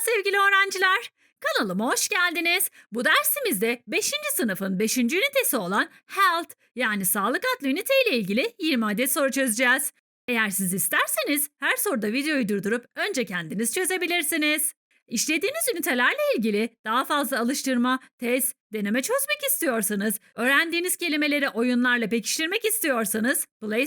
sevgili öğrenciler. Kanalıma hoş geldiniz. Bu dersimizde 5. sınıfın 5. ünitesi olan Health yani sağlık adlı ünite ile ilgili 20 adet soru çözeceğiz. Eğer siz isterseniz her soruda videoyu durdurup önce kendiniz çözebilirsiniz. İşlediğiniz ünitelerle ilgili daha fazla alıştırma, test, deneme çözmek istiyorsanız, öğrendiğiniz kelimeleri oyunlarla pekiştirmek istiyorsanız Play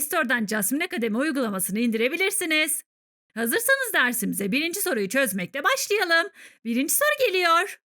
Store'dan Jasmine Akademi uygulamasını indirebilirsiniz. Hazırsanız dersimize birinci soruyu çözmekle başlayalım. Birinci soru geliyor.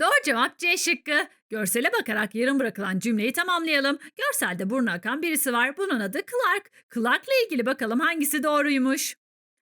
Doğru cevap C şıkkı. Görsele bakarak yarım bırakılan cümleyi tamamlayalım. Görselde burnu akan birisi var. Bunun adı Clark. Clark'la ilgili bakalım hangisi doğruymuş.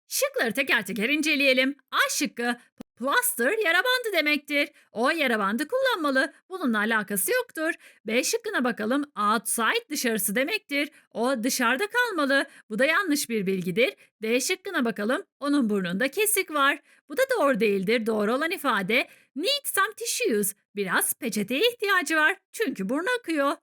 Şıkları teker teker inceleyelim. A şıkkı plaster yara bandı demektir. O yara bandı kullanmalı. Bununla alakası yoktur. B şıkkına bakalım. Outside dışarısı demektir. O dışarıda kalmalı. Bu da yanlış bir bilgidir. D şıkkına bakalım. Onun burnunda kesik var. Bu da doğru değildir. Doğru olan ifade need some tissues. Biraz peçeteye ihtiyacı var. Çünkü burnu akıyor.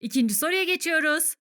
İkinci soruya geçiyoruz.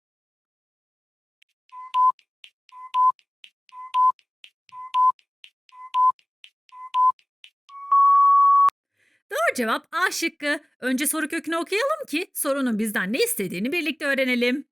Doğru cevap A şıkkı. Önce soru kökünü okuyalım ki sorunun bizden ne istediğini birlikte öğrenelim.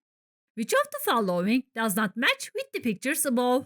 Which of the following does not match with the pictures above?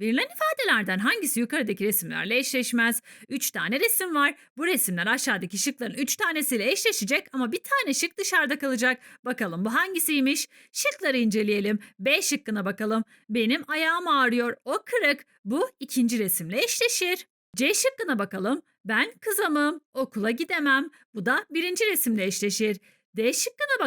Verilen ifadelerden hangisi yukarıdaki resimlerle eşleşmez? Üç tane resim var. Bu resimler aşağıdaki şıkların üç tanesiyle eşleşecek ama bir tane şık dışarıda kalacak. Bakalım bu hangisiymiş? Şıkları inceleyelim. B şıkkına bakalım. Benim ayağım ağrıyor. O kırık. Bu ikinci resimle eşleşir. C şıkkına bakalım. Ben kızamım, okula gidemem. Bu da birinci resimle eşleşir. D şıkkına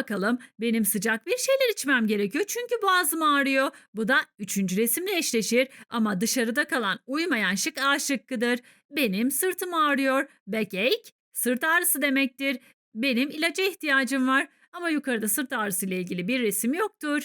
bakalım. Benim sıcak bir şeyler içmem gerekiyor çünkü boğazım ağrıyor. Bu da üçüncü resimle eşleşir ama dışarıda kalan uymayan şık A şıkkıdır. Benim sırtım ağrıyor. Backache, sırt ağrısı demektir. Benim ilaca ihtiyacım var ama yukarıda sırt ağrısı ile ilgili bir resim yoktur.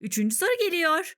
Üçüncü soru geliyor.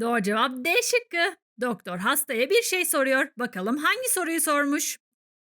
Doğru cevap D şıkkı. Doktor hastaya bir şey soruyor. Bakalım hangi soruyu sormuş?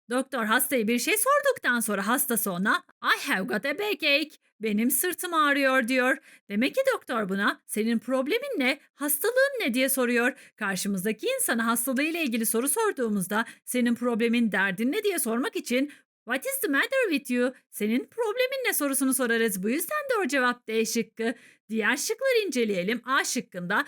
Doktor hastaya bir şey sorduktan sonra hastası ona I have got a backache. Benim sırtım ağrıyor diyor. Demek ki doktor buna senin problemin ne, hastalığın ne diye soruyor. Karşımızdaki insana hastalığıyla ilgili soru sorduğumuzda senin problemin derdin ne diye sormak için What is the matter with you? Senin problemin ne sorusunu sorarız. Bu yüzden doğru cevap D şıkkı. Diğer şıkları inceleyelim. A şıkkında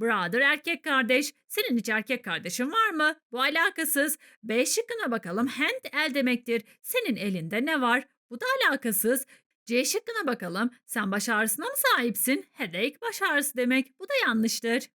brother erkek kardeş. Senin hiç erkek kardeşin var mı? Bu alakasız. B şıkkına bakalım. Hand el demektir. Senin elinde ne var? Bu da alakasız. C şıkkına bakalım. Sen baş ağrısına mı sahipsin? Headache baş ağrısı demek. Bu da yanlıştır.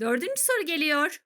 Dördüncü soru geliyor.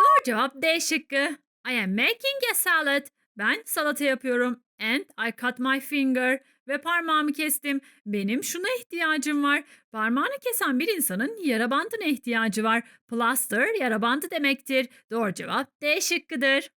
Doğru cevap D şıkkı. I am making a salad. Ben salata yapıyorum. And I cut my finger. Ve parmağımı kestim. Benim şuna ihtiyacım var. Parmağını kesen bir insanın yara bandına ihtiyacı var. Plaster yara bandı demektir. Doğru cevap D şıkkıdır.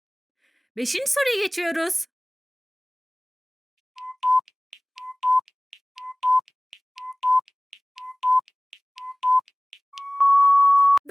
Beşinci soruya geçiyoruz.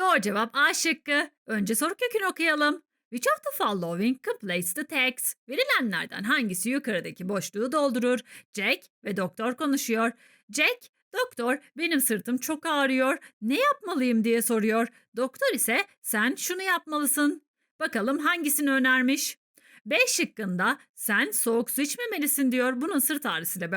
Doğru cevap A şıkkı. Önce soru kökünü okuyalım. Which of the following completes the text? Verilenlerden hangisi yukarıdaki boşluğu doldurur? Jack ve doktor konuşuyor. Jack, doktor benim sırtım çok ağrıyor. Ne yapmalıyım diye soruyor. Doktor ise sen şunu yapmalısın. Bakalım hangisini önermiş? B şıkkında sen soğuk su içmemelisin diyor. Bunun sırt ağrısıyla bir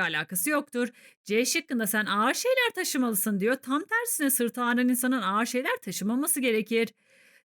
alakası yoktur. C şıkkında sen ağır şeyler taşımalısın diyor. Tam tersine sırt ağrıyan insanın ağır şeyler taşımaması gerekir.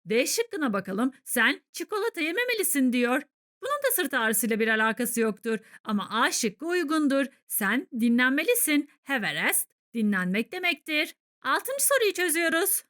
D şıkkına bakalım. Sen çikolata yememelisin diyor. Bunun da sırt ağrısıyla bir alakası yoktur. Ama A şıkkı uygundur. Sen dinlenmelisin. Have a rest. Dinlenmek demektir. Altıncı soruyu çözüyoruz.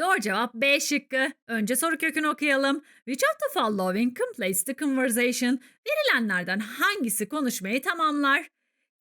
Doğru cevap B şıkkı. Önce soru kökünü okuyalım. Which of the following completes the conversation? Verilenlerden hangisi konuşmayı tamamlar?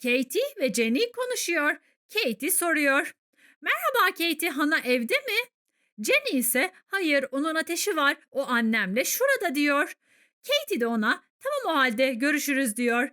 Katie ve Jenny konuşuyor. Katie soruyor. Merhaba Katie, Hana evde mi? Jenny ise hayır onun ateşi var o annemle şurada diyor. Katie de ona tamam o halde görüşürüz diyor.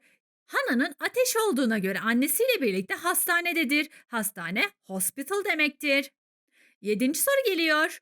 Hannah'nın ateş olduğuna göre annesiyle birlikte hastanededir. Hastane hospital demektir. Yedinci soru geliyor.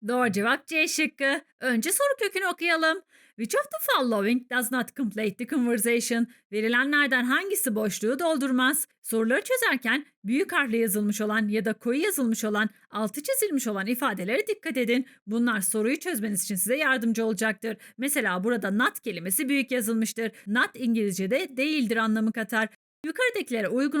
Doğru cevap C şıkkı. Önce soru kökünü okuyalım. Which of the following does not complete the conversation? Verilenlerden hangisi boşluğu doldurmaz? Soruları çözerken büyük harfle yazılmış olan ya da koyu yazılmış olan, altı çizilmiş olan ifadelere dikkat edin. Bunlar soruyu çözmeniz için size yardımcı olacaktır. Mesela burada not kelimesi büyük yazılmıştır. Not İngilizce'de değildir anlamı katar. Yukarıdakilere uygun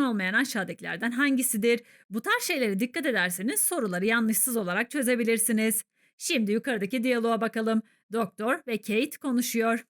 olmayan aşağıdakilerden hangisidir? Bu tarz şeylere dikkat ederseniz soruları yanlışsız olarak çözebilirsiniz. Şimdi yukarıdaki diyaloğa bakalım. Doktor ve Kate konuşuyor.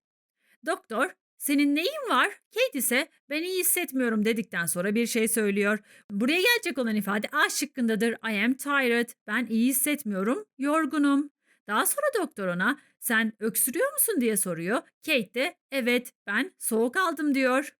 Doktor, senin neyin var? Kate ise ben iyi hissetmiyorum dedikten sonra bir şey söylüyor. Buraya gelecek olan ifade A şıkkındadır. I am tired. Ben iyi hissetmiyorum. Yorgunum. Daha sonra doktor ona sen öksürüyor musun diye soruyor. Kate de evet ben soğuk aldım diyor.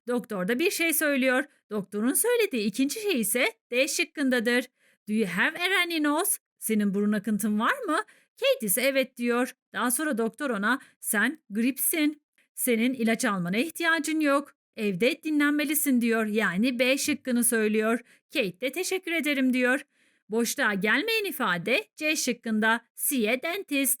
Doktor da bir şey söylüyor. Doktorun söylediği ikinci şey ise D şıkkındadır. Do you have a nose? Senin burun akıntın var mı? Kate ise evet diyor. Daha sonra doktor ona sen gripsin. Senin ilaç almana ihtiyacın yok. Evde dinlenmelisin diyor. Yani B şıkkını söylüyor. Kate de teşekkür ederim diyor. Boşluğa gelmeyen ifade C şıkkında. See a dentist.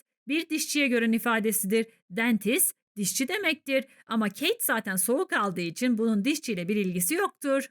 Bir dişçiye gören ifadesidir. Dentist dişçi demektir. Ama Kate zaten soğuk aldığı için bunun dişçiyle bir ilgisi yoktur.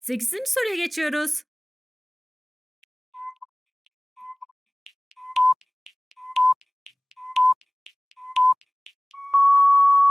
8. soruya geçiyoruz.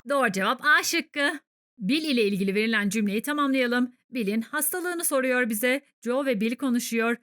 Doğru cevap A şıkkı. Bill ile ilgili verilen cümleyi tamamlayalım. Bill'in hastalığını soruyor bize. Joe ve Bill konuşuyor.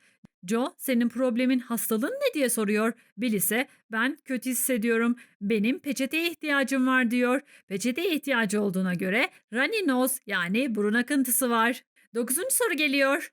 Joe senin problemin hastalığın ne diye soruyor. Bill ise ben kötü hissediyorum. Benim peçeteye ihtiyacım var diyor. Peçeteye ihtiyacı olduğuna göre runny nose yani burun akıntısı var. Dokuzuncu soru geliyor.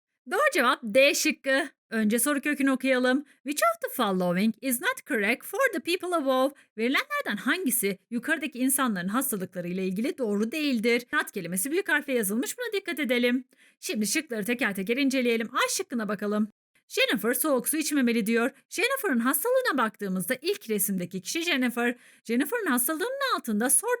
Doğru cevap D şıkkı. Önce soru kökünü okuyalım. Which of the following is not correct for the people above? Verilenlerden hangisi yukarıdaki insanların hastalıkları ile ilgili doğru değildir? Not kelimesi büyük harfle yazılmış buna dikkat edelim. Şimdi şıkları teker teker inceleyelim. A şıkkına bakalım. Jennifer soğuk su içmemeli diyor. Jennifer'ın hastalığına baktığımızda ilk resimdeki kişi Jennifer. Jennifer'ın hastalığının altında sore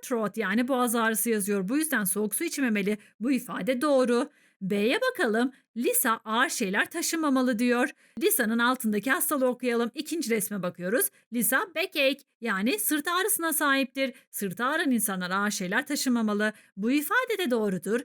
throat yani boğaz ağrısı yazıyor. Bu yüzden soğuk su içmemeli. Bu ifade doğru. B'ye bakalım. Lisa ağır şeyler taşımamalı diyor. Lisa'nın altındaki hastalığı okuyalım. İkinci resme bakıyoruz. Lisa backache yani sırt ağrısına sahiptir. Sırt ağrıyan insanlar ağır şeyler taşımamalı. Bu ifade de doğrudur.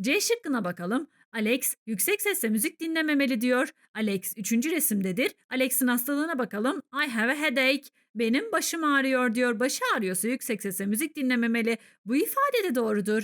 C şıkkına bakalım. Alex yüksek sesle müzik dinlememeli diyor. Alex üçüncü resimdedir. Alex'in hastalığına bakalım. I have a headache. Benim başım ağrıyor diyor. Başı ağrıyorsa yüksek sesle müzik dinlememeli. Bu ifade de doğrudur.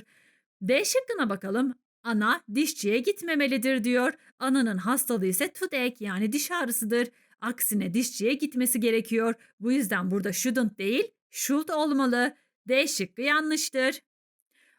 D şıkkına bakalım. Ana dişçiye gitmemelidir diyor. Ananın hastalığı ise toothache yani diş ağrısıdır. Aksine dişçiye gitmesi gerekiyor. Bu yüzden burada shouldn't değil should olmalı. D şıkkı yanlıştır.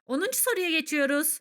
10. soruya geçiyoruz.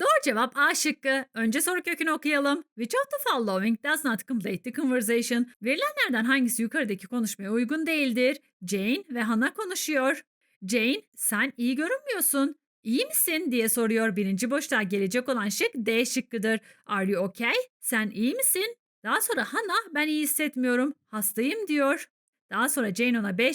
Doğru cevap A şıkkı. Önce soru kökünü okuyalım. Which of the following does not complete the conversation? Verilenlerden hangisi yukarıdaki konuşmaya uygun değildir? Jane ve Hannah konuşuyor. Jane, sen iyi görünmüyorsun. İyi misin diye soruyor. Birinci boşluğa gelecek olan şık D şıkkıdır. Are you okay? Sen iyi misin? Daha sonra Hannah ben iyi hissetmiyorum. Hastayım diyor. Daha sonra Jane ona B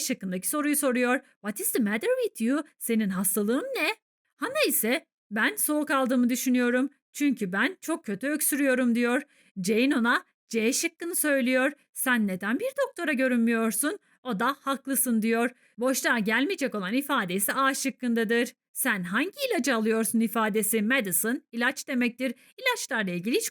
şıkkındaki soruyu soruyor. What is the matter with you? Senin hastalığın ne? Hannah ise ben soğuk aldığımı düşünüyorum. Çünkü ben çok kötü öksürüyorum diyor. Jane ona C şıkkını söylüyor. Sen neden bir doktora görünmüyorsun? O da haklısın diyor. Boşluğa gelmeyecek olan ifade ise A şıkkındadır. Sen hangi ilacı alıyorsun ifadesi medicine, ilaç demektir. İlaçlarla ilgili hiç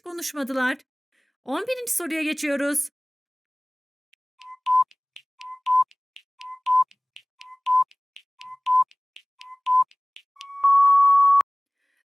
konuşmadılar. 11. soruya geçiyoruz.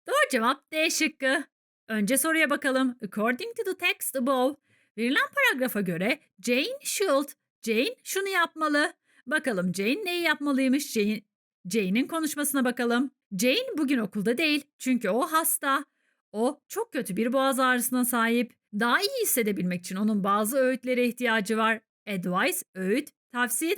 Doğru cevap D şıkkı. Önce soruya bakalım. According to the text above, verilen paragrafa göre Jane should, Jane şunu yapmalı. Bakalım Jane neyi yapmalıymış? Jane, Jane'in konuşmasına bakalım. Jane bugün okulda değil çünkü o hasta. O çok kötü bir boğaz ağrısına sahip. Daha iyi hissedebilmek için onun bazı öğütlere ihtiyacı var. Advice, öğüt, tavsiye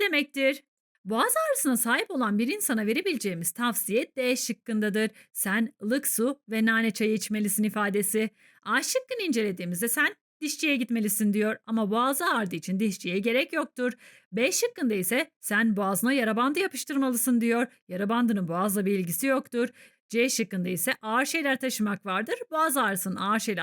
demektir. Boğaz ağrısına sahip olan bir insana verebileceğimiz tavsiye D şıkkındadır. Sen ılık su ve nane çayı içmelisin ifadesi. A şıkkını incelediğimizde sen dişçiye gitmelisin diyor ama boğazı ağrıdığı için dişçiye gerek yoktur. B şıkkında ise sen boğazına yara bandı yapıştırmalısın diyor. Yara bandının boğazla bir ilgisi yoktur. C şıkkında ise ağır şeyler taşımak vardır. Boğaz ağrısının ağır şeyle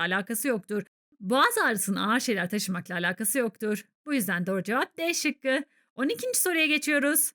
alakası yoktur. Boğaz ağrısının ağır şeyler taşımakla alakası yoktur. Bu yüzden doğru cevap D şıkkı. 12. soruya geçiyoruz.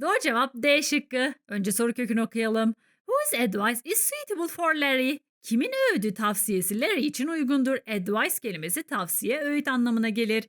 Doğru cevap D şıkkı. Önce soru kökünü okuyalım. Whose advice is suitable for Larry? Kimin öğüdü tavsiyesi Larry için uygundur? Advice kelimesi tavsiye, öğüt anlamına gelir.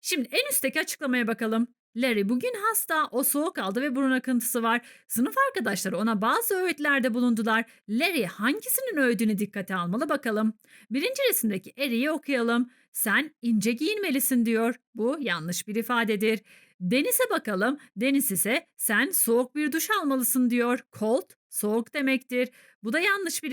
Şimdi en üstteki açıklamaya bakalım. Larry bugün hasta, o soğuk aldı ve burun akıntısı var. Sınıf arkadaşları ona bazı öğütlerde bulundular. Larry hangisinin öğüdünü dikkate almalı bakalım. Birinci resimdeki Eri'yi okuyalım. Sen ince giyinmelisin diyor. Bu yanlış bir ifadedir. Deniz'e bakalım. Deniz ise sen soğuk bir duş almalısın diyor. Cold, soğuk demektir. Bu da yanlış bir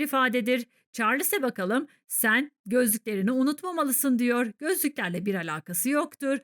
ifadedir. Charles'e bakalım. Sen gözlüklerini unutmamalısın diyor. Gözlüklerle bir alakası yoktur.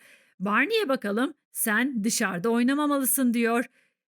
Barney'e bakalım. Sen dışarıda oynamamalısın diyor.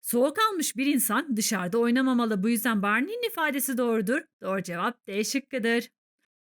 Soğuk almış bir insan dışarıda oynamamalı. Bu yüzden Barney'in ifadesi doğrudur. Doğru cevap D şıkkıdır.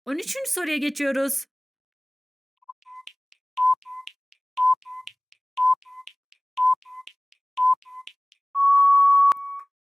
13. soruya geçiyoruz.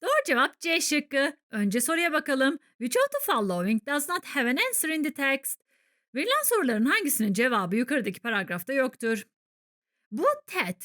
Doğru cevap C şıkkı. Önce soruya bakalım. Which of the following does not have an answer in the text? Verilen soruların hangisinin cevabı yukarıdaki paragrafta yoktur? Bu Ted.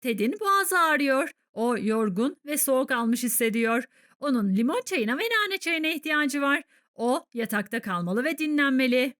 Ted'in boğazı ağrıyor. O yorgun ve soğuk almış hissediyor. Onun limon çayına ve nane çayına ihtiyacı var. O yatakta kalmalı ve dinlenmeli.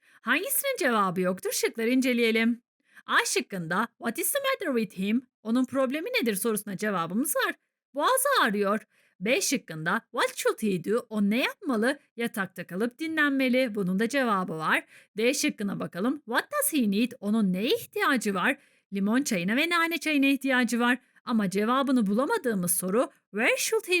Hangisinin cevabı yoktur? Şıkları inceleyelim. A şıkkında What is the matter with him? Onun problemi nedir sorusuna cevabımız var. Boğazı ağrıyor. B şıkkında What should he do? O ne yapmalı? Yatakta kalıp dinlenmeli. Bunun da cevabı var. D şıkkına bakalım. What does he need? Onun neye ihtiyacı var? Limon çayına ve nane çayına ihtiyacı var. Ama cevabını bulamadığımız soru Where should he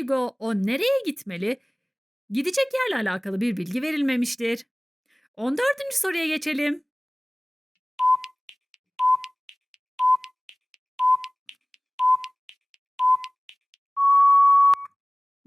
go? O nereye gitmeli? Gidecek yerle alakalı bir bilgi verilmemiştir. 14. soruya geçelim.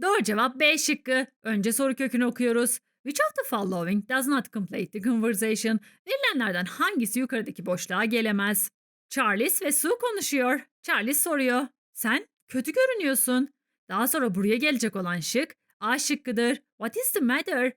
Doğru cevap B şıkkı. Önce soru kökünü okuyoruz. Which of the following does not complete the conversation? Verilenlerden hangisi yukarıdaki boşluğa gelemez? Charles ve Sue konuşuyor. Charles soruyor. Sen kötü görünüyorsun. Daha sonra buraya gelecek olan şık A şıkkıdır. What is the matter?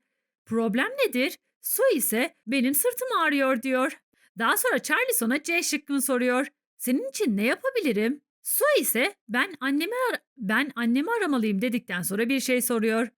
Problem nedir? Sue ise benim sırtım ağrıyor diyor. Daha sonra Charles ona C şıkkını soruyor. Senin için ne yapabilirim? Sue ise ben annemi ben annemi aramalıyım dedikten sonra bir şey soruyor.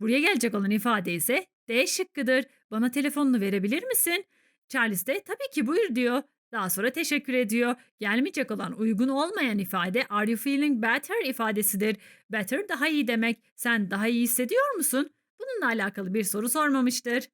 Buraya gelecek olan ifade ise D şıkkıdır. Bana telefonunu verebilir misin? Charles de tabii ki buyur diyor. Daha sonra teşekkür ediyor. Gelmeyecek olan uygun olmayan ifade are you feeling better ifadesidir. Better daha iyi demek. Sen daha iyi hissediyor musun? Bununla alakalı bir soru sormamıştır.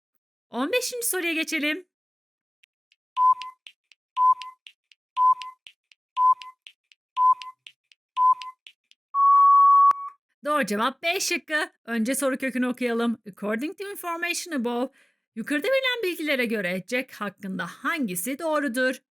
15. soruya geçelim. Doğru cevap B şıkkı. Önce soru kökünü okuyalım. According to information above, yukarıda verilen bilgilere göre Jack hakkında hangisi doğrudur?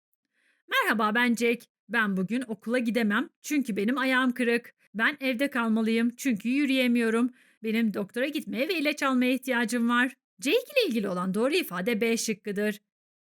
Merhaba ben Jack. Ben bugün okula gidemem çünkü benim ayağım kırık. Ben evde kalmalıyım çünkü yürüyemiyorum. Benim doktora gitmeye ve ilaç almaya ihtiyacım var. Jake ile ilgili olan doğru ifade B şıkkıdır.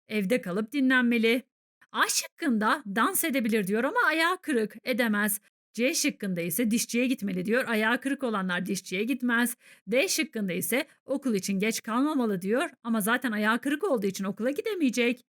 Evde kalıp dinlenmeli. A şıkkında dans edebilir diyor ama ayağı kırık edemez. C şıkkında ise dişçiye gitmeli diyor. Ayağı kırık olanlar dişçiye gitmez. D şıkkında ise okul için geç kalmamalı diyor ama zaten ayağı kırık olduğu için okula gidemeyecek.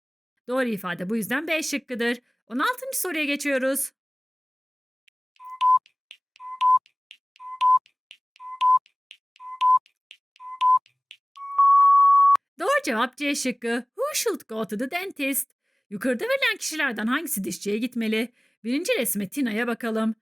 Doğru ifade bu yüzden B şıkkıdır. 16. soruya geçiyoruz. Doğru cevap C şıkkı. Who should go to the dentist? Yukarıda verilen kişilerden hangisi dişçiye gitmeli? Birinci resme Tina'ya bakalım.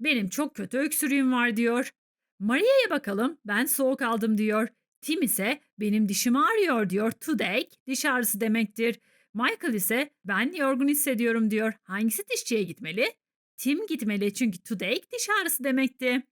Benim çok kötü öksürüğüm var diyor. Maria'ya bakalım. Ben soğuk aldım diyor. Tim ise benim dişim ağrıyor diyor. Toothache diş ağrısı demektir. Michael ise ben yorgun hissediyorum diyor. Hangisi dişçiye gitmeli? Tim gitmeli çünkü toothache diş ağrısı demekti.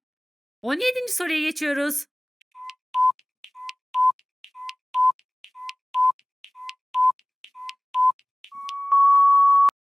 17. soruya geçiyoruz.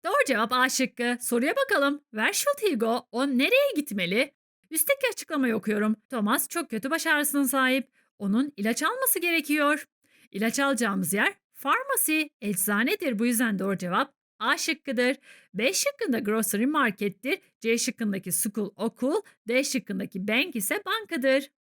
Doğru cevap A şıkkı. Soruya bakalım. Where should he go? O nereye gitmeli? Üstteki açıklamayı okuyorum. Thomas çok kötü baş ağrısına sahip. Onun ilaç alması gerekiyor. İlaç alacağımız yer pharmacy, eczanedir. Bu yüzden doğru cevap A şıkkıdır. B şıkkında grocery markettir. C şıkkındaki school okul. D şıkkındaki bank ise bankadır.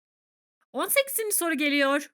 18. soru geliyor.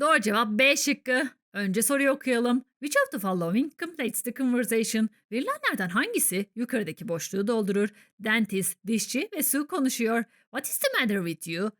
Doğru cevap B şıkkı. Önce soruyu okuyalım. Which of the following completes the conversation? Verilenlerden hangisi yukarıdaki boşluğu doldurur? Dentist, dişçi ve Sue konuşuyor. What is the matter with you?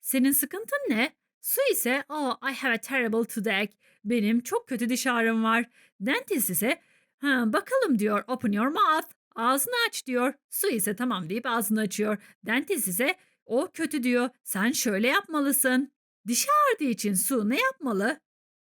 Senin sıkıntın ne? Sue ise Oh, I have a terrible toothache. Benim çok kötü diş ağrım var. Dentist ise ha, bakalım diyor. Open your mouth. Ağzını aç diyor. Sue ise tamam deyip ağzını açıyor. Dentist ise o kötü diyor. Sen şöyle yapmalısın. Diş ağrıdığı için Sue ne yapmalı?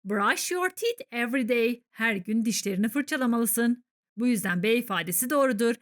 Brush your teeth every day. Her gün dişlerini fırçalamalısın. Bu yüzden B ifadesi doğrudur.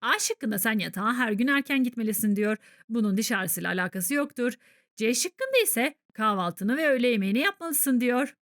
A şıkkında sen yatağa her gün erken gitmelisin diyor. Bunun diş ağrısıyla alakası yoktur. C şıkkında ise kahvaltını ve öğle yemeğini yapmalısın diyor.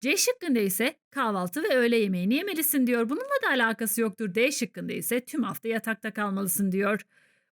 C şıkkında ise kahvaltı ve öğle yemeğini yemelisin diyor. Bununla da alakası yoktur. D şıkkında ise tüm hafta yatakta kalmalısın diyor.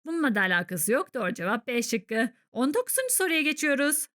Bununla da alakası yok. Doğru cevap B şıkkı. 19. soruya geçiyoruz.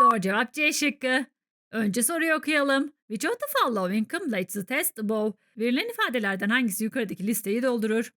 Doğru cevap C şıkkı. Önce soruyu okuyalım. Which of the following completes the test above? Verilen ifadelerden hangisi yukarıdaki listeyi doldurur?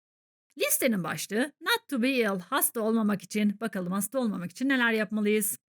Listenin başlığı not to be ill, hasta olmamak için. Bakalım hasta olmamak için neler yapmalıyız?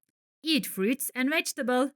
Eat fruits and vegetable.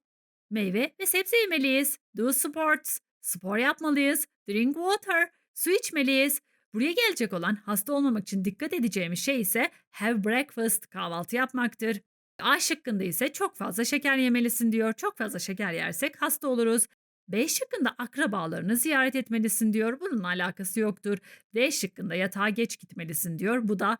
Meyve ve sebze yemeliyiz. Do sports. Spor yapmalıyız. Drink water. Su içmeliyiz. Buraya gelecek olan hasta olmamak için dikkat edeceğimiz şey ise have breakfast, kahvaltı yapmaktır. A şıkkında ise çok fazla şeker yemelisin diyor. Çok fazla şeker yersek hasta oluruz. B şıkkında akrabalarını ziyaret etmelisin diyor. Bunun alakası yoktur. D şıkkında yatağa geç gitmelisin diyor. Bu da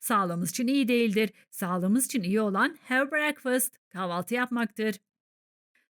sağlığımız için iyi değildir. Sağlığımız için iyi olan have breakfast, kahvaltı yapmaktır.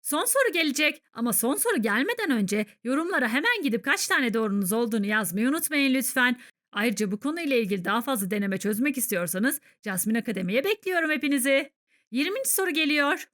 Son soru gelecek ama son soru gelmeden önce yorumlara hemen gidip kaç tane doğrunuz olduğunu yazmayı unutmayın lütfen. Ayrıca bu konuyla ilgili daha fazla deneme çözmek istiyorsanız Jasmine Akademi'ye bekliyorum hepinizi. 20. soru geliyor.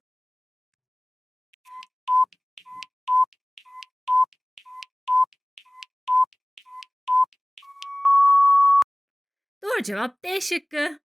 Doğru cevap D şıkkı.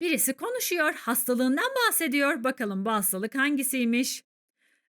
Birisi konuşuyor, hastalığından bahsediyor. Bakalım bu hastalık hangisiymiş?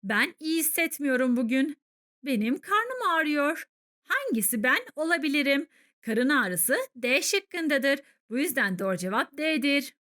Ben iyi hissetmiyorum bugün. Benim karnım ağrıyor. Hangisi ben olabilirim? Karın ağrısı D şıkkındadır. Bu yüzden doğru cevap D'dir.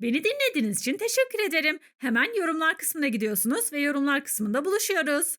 Beni dinlediğiniz için teşekkür ederim. Hemen yorumlar kısmına gidiyorsunuz ve yorumlar kısmında buluşuyoruz.